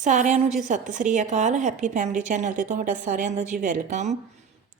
ਸਾਰਿਆਂ ਨੂੰ ਜੀ ਸਤਿ ਸ੍ਰੀ ਅਕਾਲ ਹੈਪੀ ਫੈਮਿਲੀ ਚੈਨਲ ਤੇ ਤੁਹਾਡਾ ਸਾਰਿਆਂ ਦਾ ਜੀ ਵੈਲਕਮ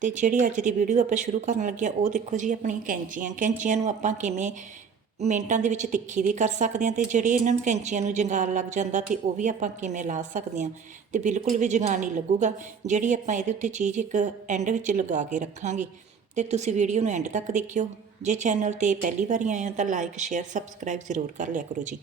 ਤੇ ਜਿਹੜੀ ਅੱਜ ਦੀ ਵੀਡੀਓ ਆਪਾਂ ਸ਼ੁਰੂ ਕਰਨ ਲੱਗੇ ਆ ਉਹ ਦੇਖੋ ਜੀ ਆਪਣੀਆਂ ਕੈਂਚੀਆਂ। ਕੈਂਚੀਆਂ ਨੂੰ ਆਪਾਂ ਕਿਵੇਂ ਮਿੰਟਾਂ ਦੇ ਵਿੱਚ ਤਿੱਖੀ ਵੀ ਕਰ ਸਕਦੇ ਹਾਂ ਤੇ ਜਿਹੜੇ ਇਹਨਾਂ ਨੂੰ ਕੈਂਚੀਆਂ ਨੂੰ ਜੰਗਾਲ ਲੱਗ ਜਾਂਦਾ ਤੇ ਉਹ ਵੀ ਆਪਾਂ ਕਿਵੇਂ ਲਾ ਸਕਦੇ ਹਾਂ। ਤੇ ਬਿਲਕੁਲ ਵੀ ਜੰਗਾਲ ਨਹੀਂ ਲੱਗੂਗਾ। ਜਿਹੜੀ ਆਪਾਂ ਇਹਦੇ ਉੱਤੇ ਚੀਜ਼ ਇੱਕ ਐਂਡ ਵਿੱਚ ਲਗਾ ਕੇ ਰੱਖਾਂਗੇ। ਤੇ ਤੁਸੀਂ ਵੀਡੀਓ ਨੂੰ ਐਂਡ ਤੱਕ ਦੇਖਿਓ। ਜੇ ਚੈਨਲ ਤੇ ਪਹਿਲੀ ਵਾਰੀ ਆਏ ਹੋ ਤਾਂ ਲਾਈਕ ਸ਼ੇਅਰ ਸਬਸਕ੍ਰਾਈਬ ਜ਼ਰੂਰ ਕਰ ਲਿਆ ਕਰੋ ਜੀ।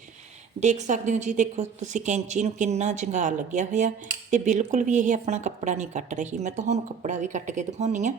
ਦੇਖ ਸਕਦੇ ਹੋ ਜੀ, ਦੇਖੋ ਤੁਸੀਂ ਕੈਂਚੀ ਨੂੰ ਕਿੰਨਾ ਜੰਗਾਲ ਲੱਗਿਆ ਹੋਇਆ ਤੇ ਬਿਲਕੁਲ ਵੀ ਇਹ ਆਪਣਾ ਕੱਪੜਾ ਨਹੀਂ ਕੱਟ ਰਹੀ। ਮੈਂ ਤੁਹਾਨੂੰ ਕੱਪੜਾ ਵੀ ਕੱਟ ਕੇ ਦਿਖਾਉਣੀ ਆ।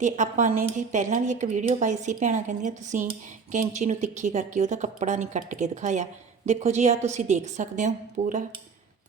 ਤੇ ਆਪਾਂ ਨੇ ਜੀ ਪਹਿਲਾਂ ਵੀ ਇੱਕ ਵੀਡੀਓ ਪਾਈ ਸੀ, ਭੈਣਾਂ ਕਹਿੰਦੀਆਂ ਤੁਸੀਂ ਕੈਂਚੀ ਨੂੰ ਤਿੱਖੀ ਕਰਕੇ ਉਹਦਾ ਕੱਪੜਾ ਨਹੀਂ ਕੱਟ ਕੇ ਦਿਖਾਇਆ। ਦੇਖੋ ਜੀ ਆ ਤੁਸੀਂ ਦੇਖ ਸਕਦੇ ਹੋ ਪੂਰਾ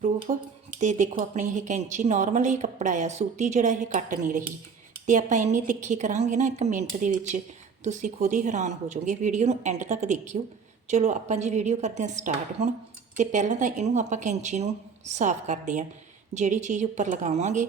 ਪ੍ਰੂਫ ਤੇ ਦੇਖੋ ਆਪਣੀ ਇਹ ਕੈਂਚੀ ਨਾਰਮਲ ਹੀ ਕੱਪੜਾ ਆ, ਸੂਤੀ ਜਿਹੜਾ ਇਹ ਕੱਟ ਨਹੀਂ ਰਹੀ। ਤੇ ਆਪਾਂ ਇੰਨੀ ਤਿੱਖੀ ਕਰਾਂਗੇ ਨਾ ਇੱਕ ਮਿੰਟ ਦੇ ਵਿੱਚ, ਤੁਸੀਂ ਖੁਦ ਹੀ ਹੈਰਾਨ ਹੋ ਜਾਓਗੇ। ਵੀਡੀਓ ਨੂੰ ਐਂਡ ਤੱਕ ਦੇਖਿਓ। ਚਲੋ ਆਪਾਂ ਜੀ ਵੀਡੀਓ ਕਰਦੇ ਹਾਂ ਸਟਾਰਟ ਹੁਣ, ਤੇ ਪਹਿਲਾਂ ਤਾਂ ਇਹਨੂੰ ਆਪਾਂ ਕੈਂਚੀ ਨੂੰ ਸਾਫ਼ ਕਰਦੇ ਹਾਂ। ਜਿਹੜੀ ਚੀਜ਼ ਉੱਪਰ ਲਗਾਵਾਂਗੇ,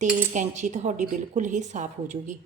ਤੇ ਕੈਂਚੀ ਤੁਹਾਡੀ ਬਿਲਕੁਲ ਹੀ ਸਾਫ਼ ਹੋ ਜੂਗੀ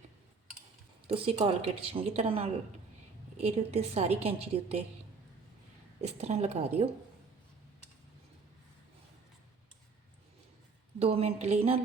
ਤੁਸੀਂ ਕੋਲਗੇਟ ਚੰਗੀ ਤਰ੍ਹਾਂ ਨਾਲ ਇਹਦੇ ਉੱਤੇ ਸਾਰੀ ਕੈਂਚੀ ਦੇ ਉੱਤੇ ਇਸ ਤਰ੍ਹਾਂ ਲਗਾ ਦਿਓ। 2 ਮਿੰਟ ਲਈ ਨਾ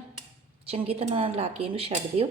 ਚੰਗੀ ਤਰ੍ਹਾਂ ਨਾਲ ਲਾ ਕੇ ਇਹਨੂੰ ਛੱਡ ਦਿਓ।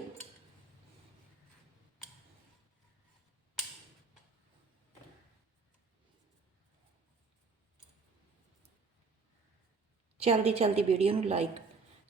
ਜਲਦੀ ਜਲਦੀ ਵੀਡੀਓ ਨੂੰ ਲਾਈਕ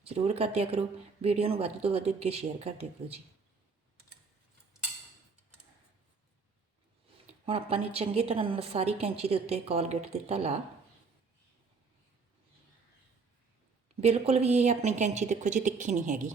ਜ਼ਰੂਰ ਕਰ ਦਿਆ ਕਰੋ। ਵੀਡੀਓ ਨੂੰ ਵੱਧ ਤੋਂ ਵੱਧ ਅੱਗੇ ਸ਼ੇਅਰ ਕਰ ਦਿਆ ਕਰੋ ਜੀ। ਹੁਣ ਆਪਾਂ ਨੇ ਚੰਗੀ ਤਰ੍ਹਾਂ ਨਾਲ ਸਾਰੀ ਕੈਂਚੀ ਦੇ ਉੱਤੇ ਕੋਲਗੇਟ ਦਿੱਤਾ ਲਾ। ਬਿਲਕੁਲ ਵੀ ਇਹ ਆਪਣੀ ਕੈਂਚੀ ਦੇਖੋ ਜੀ, ਤਿੱਖੀ ਨਹੀਂ ਹੈਗੀ।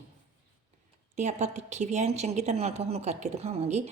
ਤੇ ਆਪਾਂ ਤਿੱਖੀ ਵੀ ਐਨ ਚੰਗੀ ਤਰ੍ਹਾਂ ਨਾਲ ਤੁਹਾਨੂੰ ਕਰਕੇ ਦਿਖਾਵਾਂਗੇ।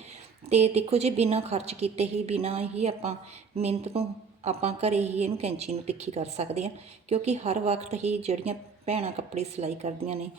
ਤੇ ਦੇਖੋ ਜੀ, ਬਿਨਾਂ ਖਰਚ ਕੀਤੇ ਹੀ, ਬਿਨਾਂ ਹੀ ਆਪਾਂ ਮਿਹਨਤ ਤੋਂ ਆਪਾਂ ਘਰੇ ਹੀ ਇਹਨੂੰ ਕੈਂਚੀ ਨੂੰ ਤਿੱਖੀ ਕਰ ਸਕਦੇ ਹਾਂ, ਕਿਉਂਕਿ ਹਰ ਵਕਤ ਹੀ ਜਿਹੜੀਆਂ ਭੈਣਾਂ ਕੱਪੜੇ ਸਿਲਾਈ ਕਰਦੀਆਂ ਨੇ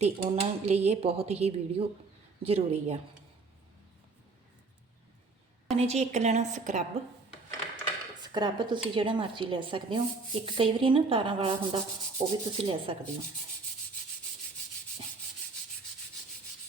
ਤੇ ਉਹਨਾਂ ਲਈ ਇਹ ਬਹੁਤ ਹੀ ਵੀਡੀਓ ਜ਼ਰੂਰੀ ਆ। ਨੇ ਜੀ ਇੱਕ ਲੈਣਾ ਸਕਰਬ। ਸਕਰਬ ਤੁਸੀਂ ਜਿਹੜਾ ਮਰਜ਼ੀ ਲੈ ਸਕਦੇ ਹੋ। ਇੱਕ ਕਈ ਵਾਰੀ ਨਾ ਤਾਰਾਂ ਵਾਲਾ ਹੁੰਦਾ, ਉਹ ਵੀ ਤੁਸੀਂ ਲੈ ਸਕਦੇ ਹੋ।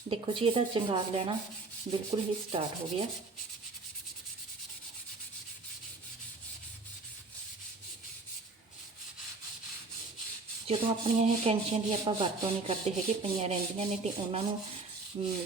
ਦੇਖੋ ਜੀ, ਇਹਦਾ ਚੰਗਾਰ ਲੈਣਾ ਬਿਲਕੁਲ ਹੀ ਸਟਾਰਟ ਹੋ ਗਿਆ। ਜਦੋਂ ਆਪਣੀਆਂ ਇਹ ਕੈਂਚੀਆਂ ਦੀ ਆਪਾਂ ਵਰਤੋਂ ਨਹੀਂ ਕਰਦੇ ਹੈਗੇ, ਪਈਆਂ ਰਹਿੰਦੀਆਂ ਨੇ ਤੇ ਉਹਨਾਂ ਨੂੰ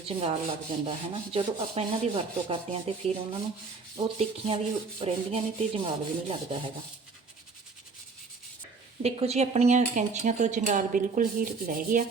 ਜੰਗਾਲ ਲੱਗ ਜਾਂਦਾ ਹੈ ਨਾ ਜਦੋਂ ਆਪਾਂ ਇਹਨਾਂ ਦੀ ਵਰਤੋਂ ਕਰਦੇ ਹਾਂ ਤੇ ਫਿਰ ਉਹਨਾਂ ਨੂੰ, ਉਹ ਤਿੱਖੀਆਂ ਵੀ ਰਹਿੰਦੀਆਂ ਨੇ ਤੇ ਜੰਗਾਲ ਵੀ ਨਹੀਂ ਲੱਗਦਾ ਹੈਗਾ। ਦੇਖੋ ਜੀ, ਆਪਣੀਆਂ ਕੈਂਚੀਆਂ ਤੋਂ ਜੰਗਾਲ ਬਿਲਕੁਲ ਹੀ ਰਹਿ ਗਿਆ।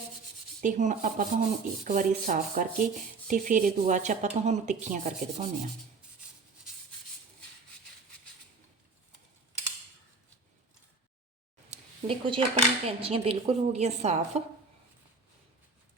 ਤੇ ਹੁਣ ਆਪਾਂ ਤੁਹਾਨੂੰ ਇੱਕ ਵਾਰੀ ਸਾਫ਼ ਕਰਕੇ ਤੇ ਫਿਰ ਇਹ ਦੁਆ ਚ ਆਪਾਂ ਤੁਹਾਨੂੰ ਤਿੱਖੀਆਂ ਕਰਕੇ ਦਿਖਾਉਂਦੇ ਆ ਦੇਖੋ ਜੀ, ਆਪਣੀਆਂ ਕੈਂਚੀਆਂ ਬਿਲਕੁਲ ਹੋ ਗਈਆਂ ਸਾਫ਼।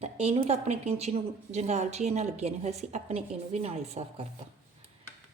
ਤਾਂ ਇਹਨੂੰ ਤਾਂ ਆਪਣੀ ਕੈਂਚੀ ਨੂੰ ਜੰਗਾਲ 'ਚ ਹੀ ਇਹਨਾਂ ਲੱਗਿਆ ਨਹੀਂ ਹੋਇਆ ਸੀ, ਆਪਣੇ ਇਹਨੂੰ ਵੀ ਨਾਲ ਹੀ ਸਾਫ਼ ਕਰਤਾ।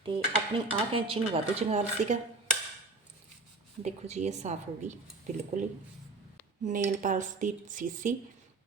ਤੇ ਆਪਣੀ ਆਹ ਕੈਂਚੀ ਨੂੰ ਵੱਧ ਜੰਗਾਲ ਸੀਗਾ। ਦੇਖੋ ਜੀ, ਇਹ ਸਾਫ਼ ਹੋ ਗਈ ਬਿਲਕੁਲ ਹੀ। ਨੇਲ ਪਾਲਸ ਦੀ ਸੀਸੀ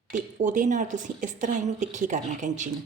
ਤੇ ਉਹਦੇ ਨਾਲ ਤੁਸੀਂ ਇਸ ਤਰ੍ਹਾਂ ਇਹਨੂੰ ਤਿੱਖੀ ਕਰਨਾ ਕੈਂਚੀ ਨੂੰ।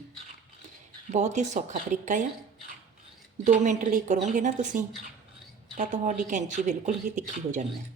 ਬਹੁਤ ਹੀ ਸੌਖਾ ਤਰੀਕਾ ਆ। 2 ਮਿੰਟ ਲਈ ਕਰੋਗੇ ਨਾ ਤੁਸੀਂ, ਤਾਂ ਤੁਹਾਡੀ ਕੈਂਚੀ ਬਿਲਕੁਲ ਹੀ ਤਿੱਖੀ ਹੋ ਜਾਣੀ ਹੈ।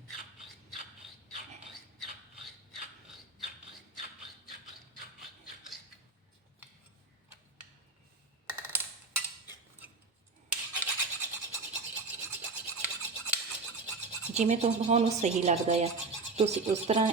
ਜਿਵੇਂ ਤੁਹਾਨੂੰ ਸਹੀ ਲੱਗਦਾ ਆ, ਤੁਸੀਂ ਉਸ ਤਰ੍ਹਾਂ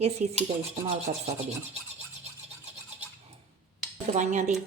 ਇਹ ਸੀਸੀ ਦਾ ਇਸਤੇਮਾਲ ਕਰ ਸਕਦੇ ਹੋ। ਦਵਾਈਆਂ ਦੇ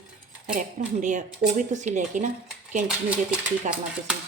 ਰੈਪਰ ਹੁੰਦੇ ਆ, ਉਹ ਵੀ ਤੁਸੀਂ ਲੈ ਕੇ ਨਾ ਕੈਂਚੀ ਨੂੰ ਜੇ ਤਿੱਖੀ ਕਰਨਾ ਤੁਸੀਂ।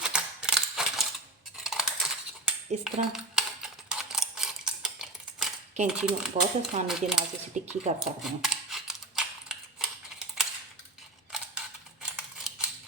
ਇਸ ਤਰ੍ਹਾਂ ਕੈਂਚੀ ਨੂੰ ਬਹੁਤ ਆਸਾਨੀ ਦੇ ਨਾਲ ਤੁਸੀਂ ਤਿੱਖੀ ਕਰ ਸਕਦੇ ਹੋ।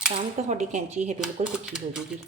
ਤਾਂ ਤੁਹਾਡੀ ਕੈਂਚੀ ਇਹ ਬਿਲਕੁਲ ਤਿੱਖੀ ਹੋ ਜੂਗੀ।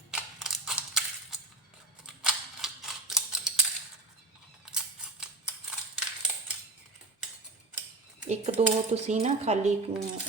ਇੱਕ ਦੋ ਤੁਸੀਂ ਨਾ ਖਾਲੀ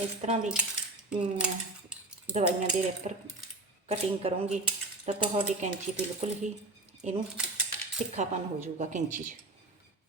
ਇਸ ਤਰ੍ਹਾਂ ਦੀ ਦਵਾਈਆਂ ਦੇ ਰੈਪਰ ਕਟਿੰਗ ਕਰੋਗੇ, ਤਾਂ ਤੁਹਾਡੀ ਕੈਂਚੀ ਬਿਲਕੁਲ ਹੀ ਇਹਨੂੰ ਤਿੱਖਾਪਨ ਹੋ ਜਾਊਗਾ ਕੈਂਚੀ 'ਚ।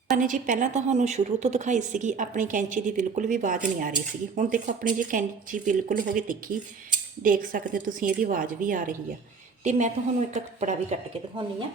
ਅਨੇ ਜੀ, ਪਹਿਲਾਂ ਤੁਹਾਨੂੰ ਸ਼ੁਰੂ ਤੋਂ ਦਿਖਾਈ ਸੀਗੀ, ਆਪਣੀ ਕੈਂਚੀ ਦੀ ਬਿਲਕੁਲ ਵੀ ਆਵਾਜ਼ ਨਹੀਂ ਆ ਰਹੀ ਸੀਗੀ। ਹੁਣ ਦੇਖੋ, ਆਪਣੀ ਜੀ ਕੈਂਚੀ ਬਿਲਕੁਲ ਹੋ ਗਈ ਤਿੱਖੀ, ਦੇਖ ਸਕਦੇ ਤੁਸੀਂ ਇਹਦੀ ਆਵਾਜ਼ ਵੀ ਆ ਰਹੀ ਆ। ਤੇ ਮੈਂ ਤੁਹਾਨੂੰ ਇੱਕ ਕੱਪੜਾ ਵੀ ਕੱਟ ਕੇ ਦਿਖਾਉਣੀ ਆ।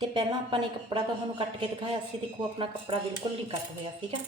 ਤੇ ਪਹਿਲਾਂ ਆਪਾਂ ਨੇ ਕੱਪੜਾ ਤੁਹਾਨੂੰ ਕੱਟ ਕੇ ਦਿਖਾਇਆ ਸੀ, ਦੇਖੋ ਆਪਣਾ ਕੱਪੜਾ ਬਿਲਕੁਲ ਨਹੀਂ ਕੱਟ ਹੋਇਆ ਸੀਗਾ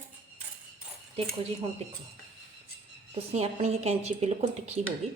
ਦੇਖੋ ਜੀ ਹੁਣ ਦੇਖੋ ਤੁਸੀਂ ਆਪਣੀ ਇਹ ਕੈਂਚੀ ਬਿਲਕੁਲ ਤਿੱਖੀ ਹੋ ਗਈ।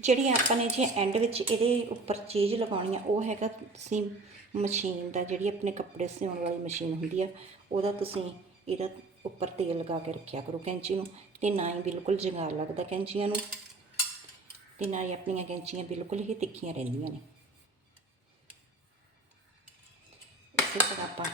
ਜਿਹੜੀ ਆਪਾਂ ਨੇ ਜੇ ਐਂਡ ਵਿੱਚ ਇਹਦੇ ਉੱਪਰ ਚੀਜ਼ ਲਗਾਉਣੀ ਆ, ਉਹ ਹੈਗਾ ਤੁਸੀਂ ਮਸ਼ੀਨ ਦਾ, ਜਿਹੜੀ ਆਪਣੇ ਕੱਪੜੇ ਸਿਉਣ ਵਾਲੀ ਮਸ਼ੀਨ ਹੁੰਦੀ ਆ, ਉਹਦਾ ਤੁਸੀਂ ਇਹਦਾ ਉੱਪਰ ਤੇਲ ਲਗਾ ਕੇ ਰੱਖਿਆ ਕਰੋ ਕੈਂਚੀ ਨੂੰ ਤੇ ਨਾ ਹੀ ਬਿਲਕੁਲ ਜੰਗਾਰ ਲੱਗਦਾ ਕੈਂਚੀਆਂ ਨੂੰ। ਤੇ ਨਾ ਹੀ ਆਪਣੀਆਂ ਕੈਂਚੀਆਂ ਬਿਲਕੁਲ ਹੀ ਤਿੱਖੀਆਂ ਰਹਿੰਦੀਆਂ ਨੇ। ਇਸੇ ਤਰ੍ਹਾਂ ਆਪਾਂ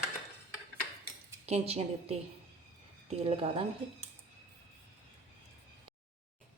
ਕੈਂਚੀਆਂ ਦੇ ਉੱਤੇ ਤੇਲ ਲਗਾ ਦਾਂਗੇ।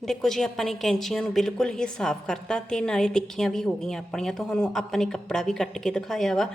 ਦੇਖੋ ਜੀ, ਆਪਾਂ ਨੇ ਕੈਂਚੀਆਂ ਨੂੰ ਬਿਲਕੁਲ ਹੀ ਸਾਫ਼ ਕਰਤਾ ਤੇ ਨਾਲੇ ਤਿੱਖੀਆਂ ਵੀ ਹੋ ਗਈਆਂ ਆਪਣੀਆਂ। ਤੁਹਾਨੂੰ ਆਪਾਂ ਨੇ ਕੱਪੜਾ ਵੀ ਕੱਟ ਕੇ ਦਿਖਾਇਆ ਵਾ।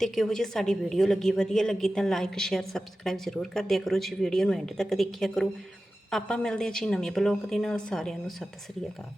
ਤੇ ਕਿਹੋ ਜਿਹੀ ਸਾਡੀ ਵੀਡੀਓ ਲੱਗੀ, ਵਧੀਆ ਲੱਗੀ ਤਾਂ ਲਾਈਕ, ਸ਼ੇਅਰ, ਸਬਸਕ੍ਰਾਈਬ ਜ਼ਰੂਰ ਕਰ ਦਿਆ ਕਰੋ ਜੀ। ਵੀਡੀਓ ਨੂੰ ਐਂਡ ਤੱਕ ਦੇਖਿਆ ਕਰੋ। ਆਪਾਂ ਮਿਲਦੇ ਹਾਂ ਜੀ ਨਵੇਂ ਬਲੌਗ ਦੇ ਨਾਲ। ਸਾਰਿਆਂ ਨੂੰ ਸਤਿ ਸ੍ਰੀ ਅਕਾਲ।